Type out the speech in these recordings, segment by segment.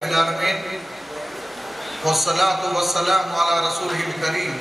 العالمين والصلاة والسلام على رسوله الكريم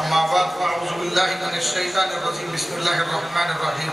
أما بعد فأعوذ بالله من الشيطان الرجيم بسم الله الرحمن الرحيم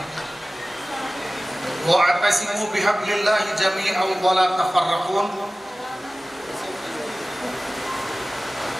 واعتصموا بحبل الله جميعا ولا تفرقون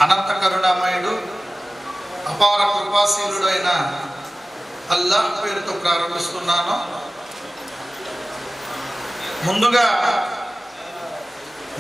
అనంత కరుణామయుడు అపార కృపాశీలుడు అయిన అల్లాహ్ పేరుతో ప్రారంభిస్తున్నాను ముందుగా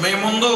మీ ముందు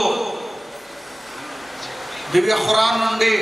దివ్య ఖురాన్ నుండి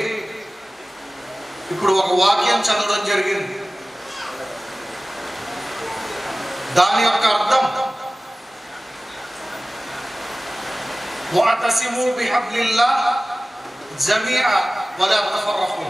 ఇప్పుడు ఒక వాక్యం చదవడం జరిగింది. దాని యొక్క అర్థం వాతసిము బిహబ్లిల్లా జమియా వలా తఫర్రహు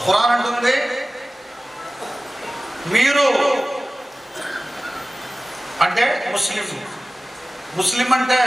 ఖురాన్ అంటుంది మీరు అంటే ముస్లిం. ముస్లిం అంటే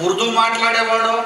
ఉర్దూ మాట్లాడేవాడు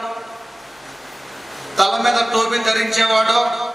తల మీద టోపీ ధరించేవాడు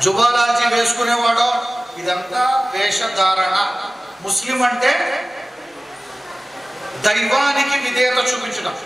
జుబాలాజీ వేసుకునేవాడు ఇదంతా వేషధారణ. ముస్లిం అంటే దైవానికి విధేయత చూపించడం.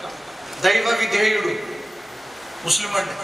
దైవ విధేయుడు ముస్లిం అంటే.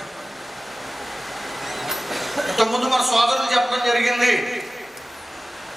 ఇంతకుముందు మన సోదరులు చెప్పడం జరిగింది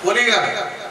ఒలిగారు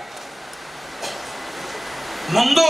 ముందు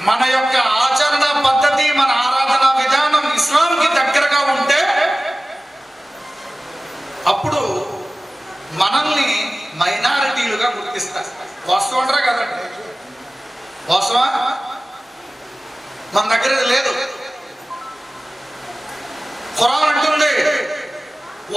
మన యొక్క ఆచరణ పద్ధతి మన ఆరాధన విధానం ఇస్లాంకి దగ్గరగా ఉంటే అప్పుడు మనల్ని మైనారిటీలుగా గుర్తిస్తారు. వాస్తవం అంటారా కదండి? వాస్తవా మన దగ్గర లేదు. ఖురాన్ అంటుంది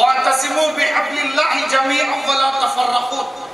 వాతసిము బిహబ్లిల్లాహి జమీఅన్ వలా తఫర్రఖూ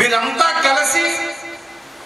మీరంతా కలిసి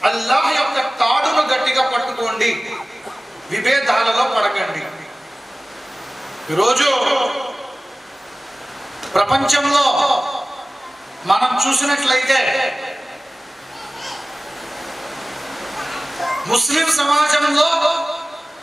అల్లాహ్ యొక్క తాడును గట్టిగా పట్టుకోండి విభేదాలలో పడకండి. ఈరోజు ప్రపంచంలో మనం చూసినట్లయితే ముస్లిం సమాజంలో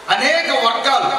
అనేక వర్గాలు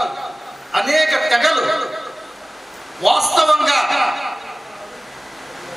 అనేక తెగలు వాస్తవంగా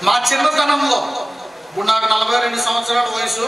మా చిన్నతనంలో ఇప్పుడు నాకు నలభై రెండు సంవత్సరాల వయసు.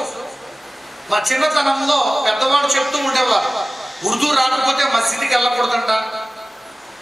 మా చిన్నతనంలో పెద్దవాడు చెప్తూ ఉండేవారు ఉర్దూ రాకపోతే మసీదుకి వెళ్ళకూడదంట.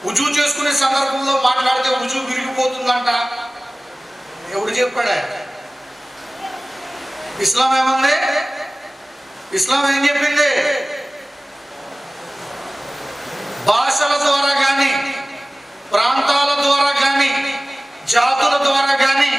ఉజువు చేసుకునే సందర్భంలో మాట్లాడితే ఉజువు విరిగిపోతుందంట. ఎవడు చెప్పాడే? ఇస్లాం ఏమంది? ఇస్లాం ఏం చెప్పింది? భాషల ద్వారా కానీ ప్రాంతాల ద్వారా కానీ జాతుల ద్వారా కానీ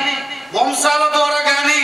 వంశాల ద్వారా కానీ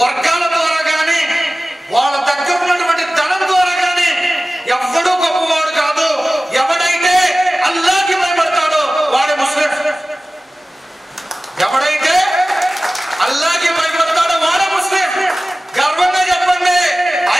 వర్గాల ద్వారా కానీ వాళ్ళ దగ్గర ఉన్నటువంటి ధనం ద్వారా కానీ ఎవ్వడూ గొప్పవాడు కాదు ఎవడైతే అల్లాకి భయపడతాడో వాడే ముస్లిం ఎవడైతే అల్లాకి భయపడతాడో వాడే ముస్లిం గర్వంగా చెప్పండి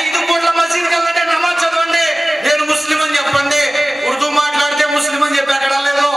ఐదు కోట్ల మసీద్కి వెళ్ళండి నమాజ్ చదవండి నేను ముస్లిం అని చెప్పండి ఉర్దూ మాట్లాడితే ముస్లిం అని చెప్పి ఎక్కడా లేదు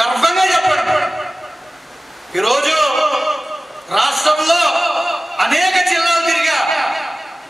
గర్వంగా చెప్పండి ఈరోజు రాష్ట్రంలో అనేక జిల్లాలు తిరిగా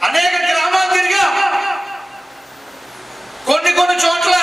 అనేక గ్రామాలు తిరిగా కొన్ని కొన్ని చోట్ల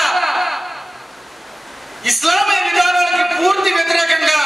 ఇస్లామీ విధానాలకి పూర్తి వ్యతిరేకంగా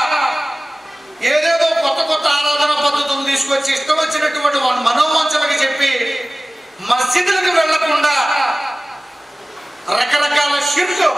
ఏదేదో కొత్త కొత్త ఆరాధన పద్ధతులు తీసుకొచ్చి ఇష్టం వచ్చినటువంటి వాళ్ళ మనోవంచనకి చెప్పి మస్జిదులకు వెళ్ళకుండా రకరకాల షిర్కు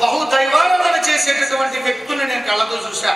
బహుదైవారాధన చేసేటటువంటి వ్యక్తుల్ని నేను కళ్ళతో చూశా.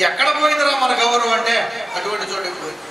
ఎక్కడ పోయిందిరా మన గౌరవం అంటే? అటువంటి చోటుకి పోయింది.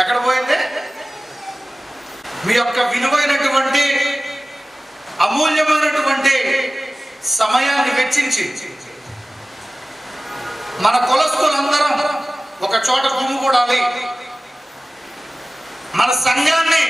ఎక్కడ పోయింది? మీ యొక్క విలువైనటువంటి అమూల్యమైనటువంటి సమయాన్ని వెచ్చించి మన కులస్తులందరం ఒక చోట గుమ్ముకూడాలి మన సంఘాన్ని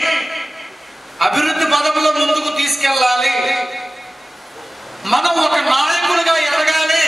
అభివృద్ధి పదంలో ముందుకు తీసుకెళ్ళాలి. మనం ఒక నాయకుడిగా ఎదగాలి.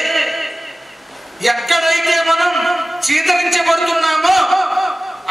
ఎక్కడైతే మనం చీతరించబడుతున్నామో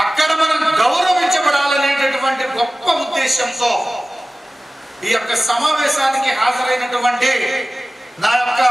అక్కడ మనం గౌరవించబడాలనేటటువంటి గొప్ప ఉద్దేశంతో ఈ యొక్క సమావేశానికి హాజరైనటువంటి నా యొక్క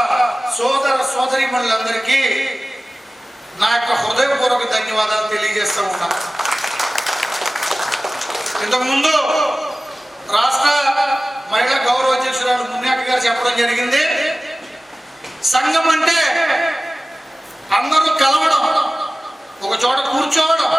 సోదర సోదరిమణులందరికీ నా యొక్క హృదయపూర్వక ధన్యవాదాలు తెలియజేస్తూ ఉన్నా ఇంతకుముందు రాష్ట్ర మహిళా గౌరవ అధ్యక్షురాలు మున్యాక గారు చెప్పడం జరిగింది. సంఘం అంటే అందరూ కలవడం ఒక చోట కూర్చోవడం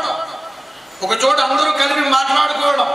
ఒక చోట అందరూ కలిపి మాట్లాడుకోవడం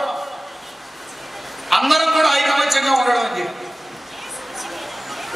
అందరం కూడా ఐకమత్యంగా ఉండడం అని చెప్పి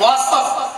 వాస్తవం.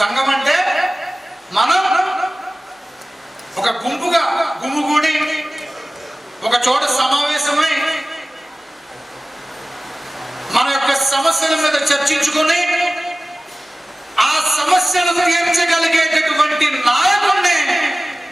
సంఘం అంటే మనం ఒక గుంపుగా గుమ్ముగూడి ఒక చోట సమావేశమై మన యొక్క సమస్యల మీద చర్చించుకొని ఆ సమస్యలు తీర్చగలిగేటటువంటి నాయకుడిని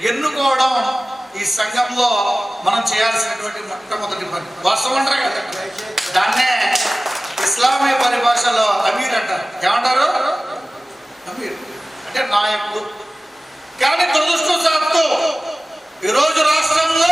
ఎన్నుకోవడం ఈ సంఘంలో మనం చేయాల్సినటువంటి మొట్టమొదటి పని. వాస్తవం అంటారు? కదా దాన్నే ఇస్లామీ పరిభాషలో అమీర్ అంటారు. ఏమంటారు? అమీర్. అంటే నాయకుడు. కానీ దురదృష్టవశాత్తు ఈరోజు రాష్ట్రంలో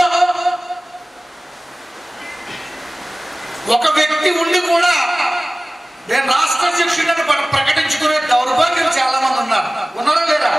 ఒక వ్యక్తి ఉండి కూడా నేను రాష్ట్ర అధ్యక్షుడని ప్రకటించుకునే దౌర్భాగ్యం చాలా మంది ఉన్నారు. ఉన్నారా లేదా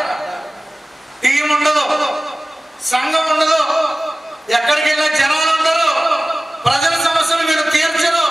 టీం ఉండదు సంఘం ఉండదు ఎక్కడికి వెళ్ళిన జనాలు ఉండరు ప్రజల సమస్యలు మీరు తీర్చరు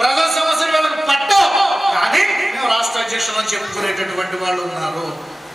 ప్రజల సమస్యలు వీళ్ళకి పట్టవు. కానీ మేము రాష్ట్ర అధ్యక్షులను చెప్పుకునేటటువంటి వాళ్ళు ఉన్నారు.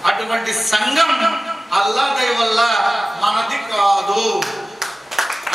అటువంటి సంఘం అల్లా దయ వల్ల మనది కాదు.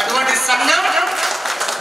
అటువంటి సంఘం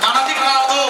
మనది కాదు.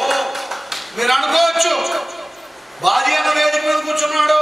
మీరు అనుకోవచ్చు భార్య అన్న వేదిక మీద కూర్చున్నాడు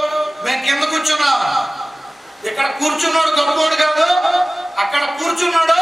మేము కింద కూర్చున్నాం. ఇక్కడ కూర్చున్నాడు గొప్పవాడు కాదు అక్కడ కూర్చున్నాడు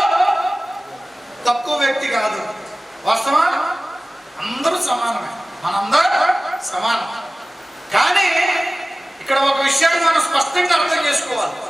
తక్కువ వ్యక్తి కాదు. వాస్తవా అందరూ సమానమే. మనందరూ సమానం. కానీ ఇక్కడ ఒక విషయాన్ని మనం స్పష్టంగా అర్థం చేసుకోవాలి.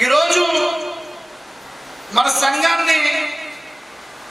ఈరోజు మన సంఘాన్ని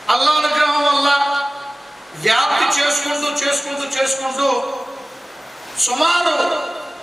అల్లా అనుగ్రహం వల్ల వ్యాప్తి చేసుకుంటూ చేసుకుంటూ చేసుకుంటూ సుమారు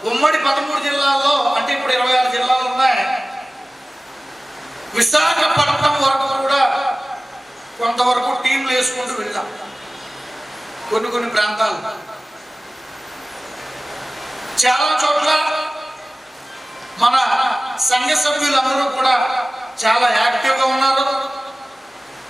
ఉమ్మడి పదమూడు జిల్లాల్లో అంటే ఇప్పుడు ఇరవై ఆరు జిల్లాలు ఉన్నాయి విశాఖపట్నం వరకు కూడా కొంతవరకు టీంలు వేసుకుంటూ వెళ్ళాం. కొన్ని కొన్ని ప్రాంతాలు. చాలా చోట్ల మన సంఘ సభ్యులందరూ కూడా చాలా యాక్టివ్గా ఉన్నారు.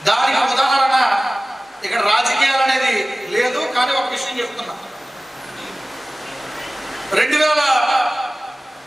దానికి ఉదాహరణ ఇక్కడ రాజకీయాలు అనేది లేదు కానీ ఒక విషయం చెప్తున్నా. రెండు వేల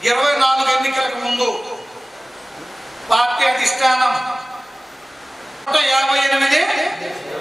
ఇరవై నాలుగు ఎన్నికలకు ముందు పార్టీ అధిష్టానం నూట యాభై ఎనిమిది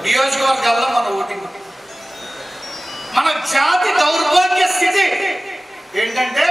నియోజకవర్గాల్లో మన ఓటింగ్. మన జాతి దౌర్భాగ్య స్థితి ఏంటంటే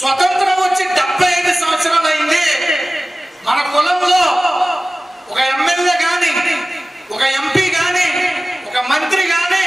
స్వతంత్రం వచ్చి డెబ్బై ఐదు సంవత్సరాలు అయింది. మన కులంలో ఒక ఎమ్మెల్యే గాని ఒక ఎంపీ గాని ఒక మంత్రి గాని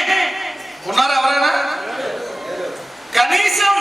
ఉన్నారు ఎవరైనా? కనీసం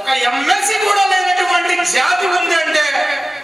ఒక ఎమ్మెల్సీ కూడా లేనటువంటి జాతి ఉంది అంటే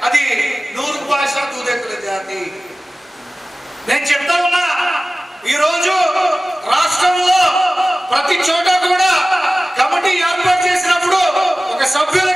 అది నూరు భాష తూదెక్కుల జాతి. నేను చెప్తా ఉన్నా ఈరోజు రాష్ట్రంలో ప్రతి చోట కూడా కమిటీ ఏర్పాటు చేసినప్పుడు ఒక సభ్యుల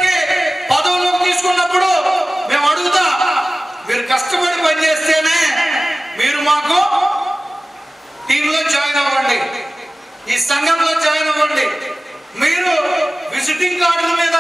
మీరు మాకు టీంలో జాయిన్ అవ్వండి. ఈ సంఘంలో జాయిన్ అవ్వండి. మీరు విజిటింగ్ కార్డుల మీద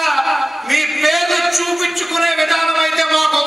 మీ పేర్లు చూపించుకునే విధానం అయితే మాకు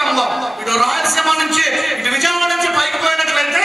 ఇటు రాయలసీమ నుంచి ఇటు విజయవాడ నుంచి పైకి పోయినట్లయితే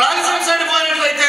రాయలసీమ సైడ్ పోయినట్లయితే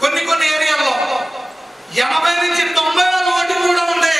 కొన్ని కొన్ని ఏరియాల్లో ఎనభై నుంచి తొంభై వేల ఓటింగ్ కూడా ఉండే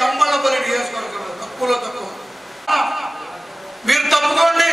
తంబళ్ళపల్లి నియోజకవర్గంలో తక్కువలో తక్కువ. మీరు తప్పుకోండి.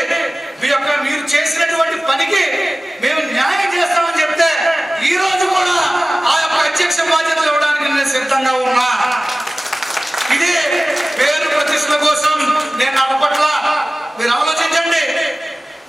మీ యొక్క మీరు చేసినటువంటి పనికి మేము న్యాయం చేస్తామని చెప్తే ఈ రోజు కూడా ఆ యొక్క అధ్యక్ష బాధ్యతలు ఇవ్వడానికి నేను సిద్ధంగా ఉన్నా. ఇది పేరు ప్రతిష్ట కోసం నేను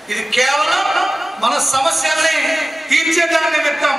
ఇది కేవలం మన సమస్యల్ని తీర్చేదాని నిమిత్తం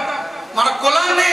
మన కులాన్ని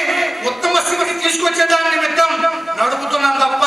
ఉత్తమ స్థితికి తీసుకొచ్చేదాని నిమిత్తం నడుపుతున్నాం తప్ప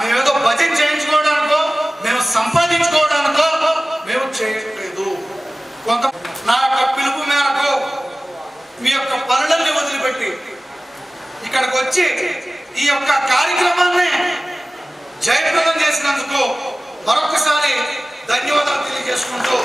మేము ఏదో భజన చేయించుకోవడానికో మేము సంపాదించుకోవడానికో మేము చేయట్లేదు. కొంత నా యొక్క పిలుపు మేరకు మీ యొక్క పనులన్నీ వదిలిపెట్టి ఇక్కడికి వచ్చి ఈ యొక్క కార్యక్రమాన్ని జయప్రదం చేసినందుకు మరొకసారి ధన్యవాదాలు తెలియజేసుకుంటూ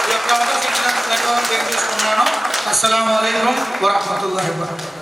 ఈ యొక్క అవకాశం ఇచ్చినందుకు ధన్యవాదాలు తెలియజేసుకున్నాను అస్సలం అయికం వరహమతుల్లాహి వబరకాతుహు